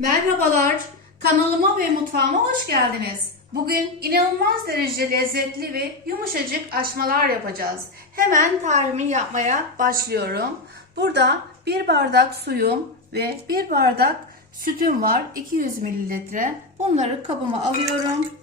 Merhabalar, kanalıma ve mutfağıma hoş geldiniz. Bugün inanılmaz derecede lezzetli ve yumuşacık açmalar yapacağız. Hemen tarifimi yapmaya başlıyorum. Burada bir bardak suyum ve bir bardak sütüm var, 200 mililitre. Bunları kabıma alıyorum.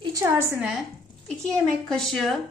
İçerisine 2 yemek kaşığı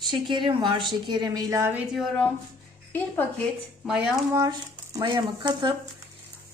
şekerim var, şekerimi ilave ediyorum. Bir paket mayam var, mayamı katıp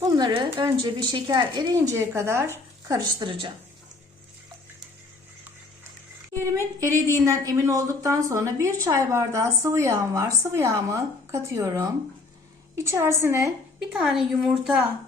Bunları önce bir şeker eriyinceye kadar karıştıracağım. Şekerimin eridiğinden emin olduktan sonra bir çay bardağı sıvı yağım var. Sıvı yağımı katıyorum. İçerisine bir tane yumurta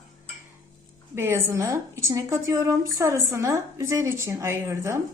beyazını içine katıyorum. Sarısını üzeri için ayırdım.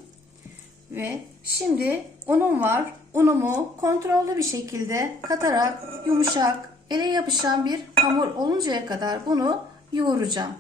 Ve şimdi unum var. Unumu kontrollü bir şekilde katarak yumuşak, ele yapışan bir hamur oluncaya kadar bunu yoğuracağım.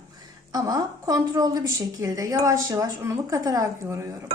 Ama kontrollü bir şekilde yavaş yavaş unumu katarak yoğuruyorum.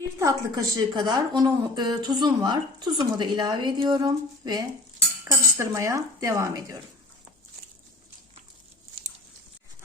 Bir tatlı kaşığı kadar unum, e, tuzum var. Tuzumu da ilave ediyorum ve karıştırmaya devam ediyorum.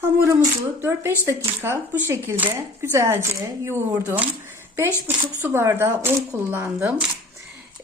Hamurumuzu 4-5 dakika bu şekilde güzelce yoğurdum. 5,5 su bardağı un kullandım.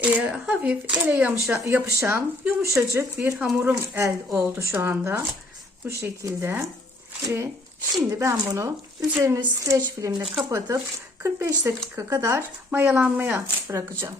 E, hafif ele yapışan yumuşacık bir hamurum elde oldu şu anda. Bu şekilde. Ve şimdi ben bunu üzerini streç filmle kapatıp 45 dakika kadar mayalanmaya bırakacağım.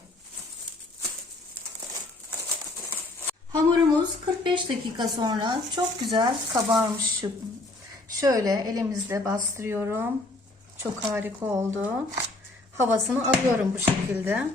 Hamurumuz 45 dakika sonra çok güzel kabarmış. Şöyle elimizle bastırıyorum. Çok harika oldu. Havasını alıyorum bu şekilde.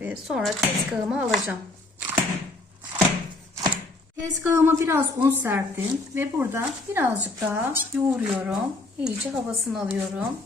Ve sonra tezgahıma alacağım. Tezgahıma biraz un serptim ve burada birazcık daha yoğuruyorum. İyice havasını alıyorum.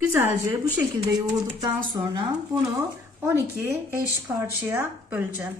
Güzelce bu şekilde yoğurduktan sonra bunu 12 eş parçaya böleceğim.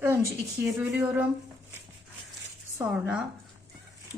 Önce ikiye bölüyorum. Sonra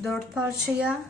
4 parçaya.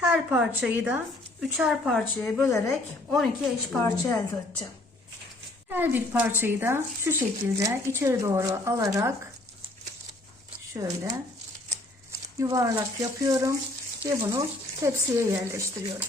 Her parçayı da üçer parçaya bölerek 12 eş parça elde edeceğim. Her bir parçayı da şu şekilde içeri doğru alarak şöyle yuvarlak yapıyorum ve bunu tepsiye yerleştiriyorum.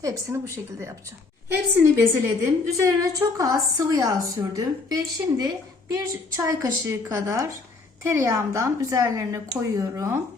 Hepsini bu şekilde yapacağım. Hepsini bezeledim. Üzerine çok az sıvı yağ sürdüm ve şimdi bir çay kaşığı kadar tereyağımdan üzerlerine koyuyorum.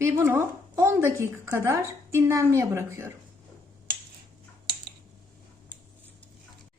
Ve bunu 10 dakika kadar dinlenmeye bırakıyorum.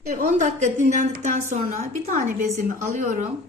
Ve 10 dakika dinlendikten sonra bir tane bezimi alıyorum.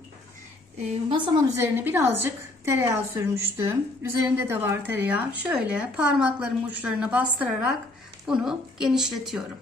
E, masamın üzerine birazcık tereyağı sürmüştüm. Üzerinde de var tereyağı. Şöyle parmaklarım uçlarına bastırarak bunu genişletiyorum.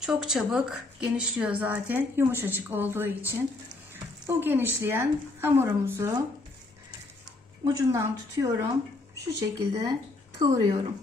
Çok çabuk genişliyor zaten yumuşacık olduğu için. Bu genişleyen hamurumuzu ucundan tutuyorum. Şu şekilde kıvırıyorum.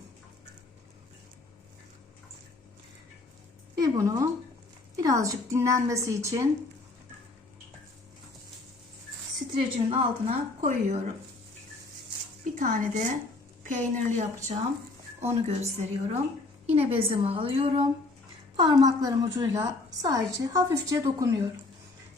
Ve bunu birazcık dinlenmesi için streçimin altına koyuyorum. Bir tane de peynirli yapacağım. Onu gösteriyorum. Yine bezimi alıyorum. Parmaklarım ucuyla sadece hafifçe dokunuyorum.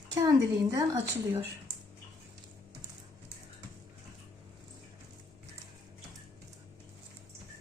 Kendiliğinden açılıyor.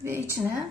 Ve içine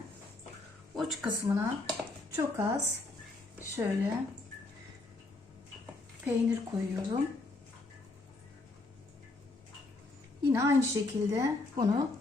uç kısmına çok az şöyle peynir koyuyorum. Yine aynı şekilde bunu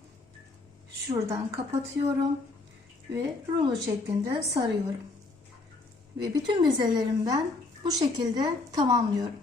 şuradan kapatıyorum ve rulo şeklinde sarıyorum. Ve bütün bezelerimi ben bu şekilde tamamlıyorum.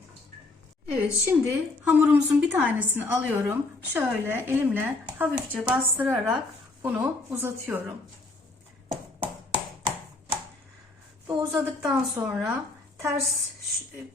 Evet şimdi hamurumuzun bir tanesini alıyorum. Şöyle elimle hafifçe bastırarak bunu uzatıyorum. Bu uzadıktan sonra ters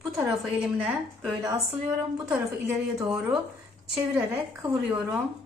bu tarafı elimle böyle asılıyorum. Bu tarafı ileriye doğru çevirerek kıvırıyorum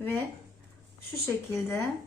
ve şu şekilde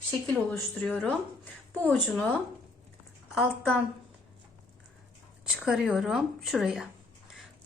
şekil oluşturuyorum. Bu ucunu alttan çıkarıyorum şuraya.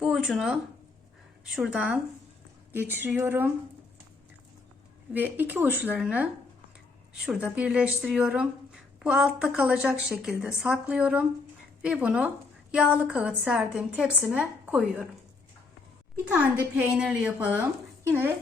Bu ucunu şuradan geçiriyorum ve iki uçlarını şurada birleştiriyorum. Bu altta kalacak şekilde saklıyorum ve bunu yağlı kağıt serdiğim tepsime koyuyorum. Bir tane de peynirli yapalım. Yine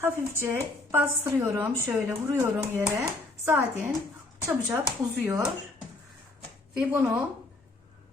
hafifçe bastırıyorum. Şöyle vuruyorum yere. Zaten çabucak uzuyor. Ve bunu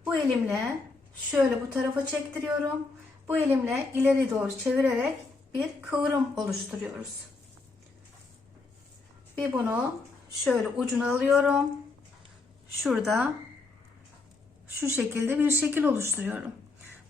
bu elimle şöyle bu tarafa çektiriyorum. Bu elimle ileri doğru çevirerek bir kıvrım oluşturuyoruz. Ve bunu şöyle ucuna alıyorum. Şurada şu şekilde bir şekil oluşturuyorum.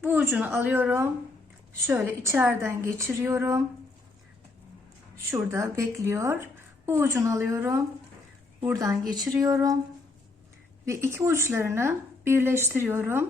Bu ucunu alıyorum. Şöyle içeriden geçiriyorum. Şurada bekliyor. Bu ucunu alıyorum. Buradan geçiriyorum. Ve iki uçlarını birleştiriyorum.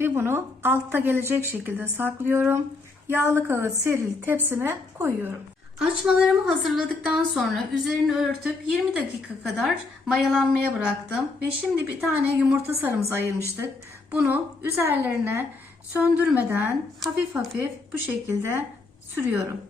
Ve bunu altta gelecek şekilde saklıyorum. Yağlı kağıt serili tepsime koyuyorum. Açmalarımı hazırladıktan sonra üzerini örtüp 20 dakika kadar mayalanmaya bıraktım. Ve şimdi bir tane yumurta sarımızı ayırmıştık. Bunu üzerlerine söndürmeden hafif hafif bu şekilde sürüyorum.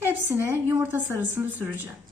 Hepsine yumurta sarısını süreceğim.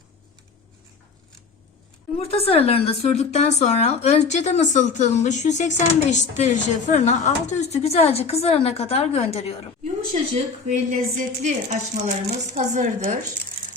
Yumurta sarılarını da sürdükten sonra önceden ısıtılmış 185 derece fırına altı üstü güzelce kızarana kadar gönderiyorum. Yumuşacık ve lezzetli açmalarımız hazırdır.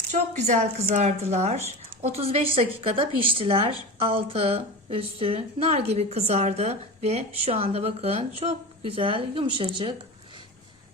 Çok güzel kızardılar. 35 dakikada piştiler. Altı üstü nar gibi kızardı ve şu anda bakın çok güzel yumuşacık.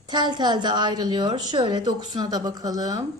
Tel tel de ayrılıyor. Şöyle dokusuna da bakalım.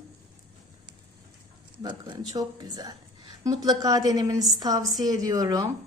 Bakın çok güzel. Mutlaka denemenizi tavsiye ediyorum.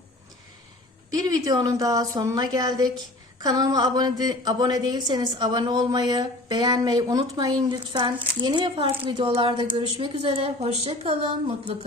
Bir videonun daha sonuna geldik. Kanalıma abone, de- abone değilseniz abone olmayı, beğenmeyi unutmayın lütfen. Yeni ve farklı videolarda görüşmek üzere. Hoşçakalın, mutlu kalın.